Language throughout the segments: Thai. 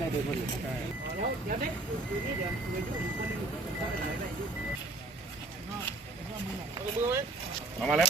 ได้ด้วยคนมาแล้ว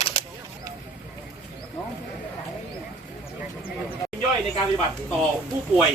ย่อยในการปฏิบัติต่อผู้ป่วย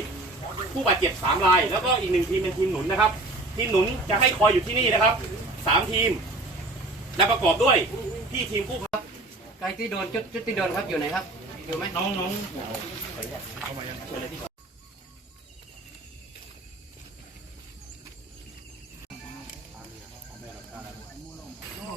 ผู้บาดเจ็บสามราย แล้วก็อีกหนึ่งทีมเป็นทีมหนุนนะครับ ทีมหนุนจะให้คอยอยู่ที่นี่นะครับสามทีม และประกอบด้วยพี่ทีมกู้ภัยไกที่โดนจุดจุดที่โดนครับอยู่ไหนครับอยู่ไหมน้องน้อง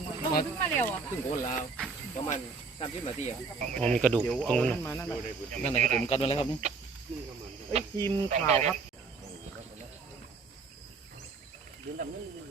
มาเร็วอะถึงโคนลาวประมาณสามสิบนาทีอะอ๋อมีกระดูกตรงนั้นนั่นแหละครับผมกันไว้แล้วครับเอ้ยทีมข่าวครับ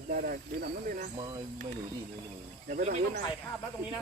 ได้ได้ดูหนังนั่นเลยนะไม่ไม่รู้ดีไม่รู้อย่าไปตรงนี้นะถ่ายภาพแล้วตรงนี้นะ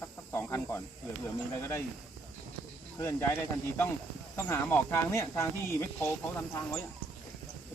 สักสักสองคันก่อนเผื่อเผื่อมีอะไรก็ได้เคลื่อนย้ายได้ทันทีต้องต้องหาหมอกทางเนี่ยทางที่เมคโครเขาทำทางไว้อะ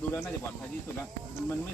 ดูแล้วน่าจะปลอดภัยที่สุดแล้วมันมันไม่